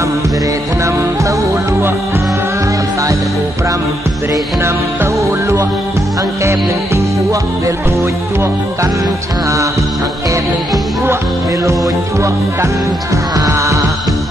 5វិរេឆ្នាំទៅលក់អន្តាយត្រពូ5វិរេឆ្នាំទៅលក់អង្កេបនឹងទីពួកវាលួចជក់កាន់ឆាអង្កេបនឹងទីពួកវាលួចជក់កាន់ឆា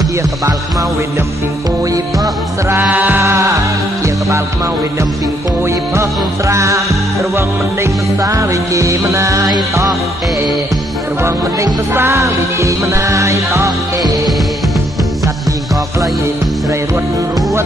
ជាក្បាលខ្មៅវានឹមពីងគួយផឹកស្រាជាក្បាលខ្មៅវានឹមពីងគួយផឹកស្រារវងមិនដេញភាសាវិជាមណាយតោះអេរវងមិនដេញភាសាវិជាមណាយ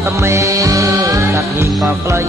តមេសត្វហីក៏ក្លៃ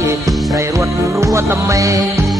ស្រីរត់រួតមេ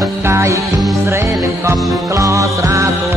សកាយជិះស្រែនឹងកប់ក្លោស្រាគោ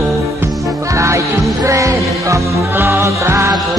សកាយជិះស្រែនឹងកប់ក្លោស្រាគោ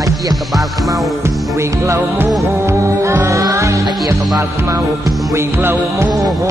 អាជាក្បាលខ្មៅវិញផ្លូវមោហអាជាក្បាលខ្មៅវិញផ្លូវមោហ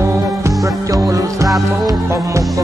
រត់ចូលស្រាពោក៏មុខ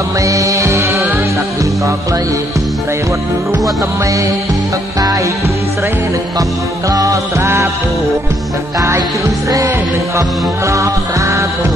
តមេសត្វហ៊ីងក៏ខ្លីស្រីរត់រួតមេតកាយជ្រុយស្រែនឹងកប់ក្លោស្រាធូតកាយជ្រុយស្រែនឹងកប់ក្លោស្រាធូ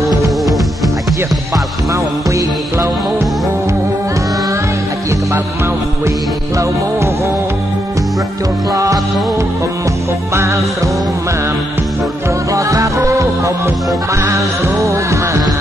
អាជាក្បាលខ្មៅអំវីក្លៅមោអាជាក្បាលខ្មៅអំវីក្លៅមោរត់ចូលក្លោធូកុំមុខកុំបាលស្រោម៉ាមរត់ចូលក្លោស្រាធូកុំមុខកុំបាលស្រោម៉ា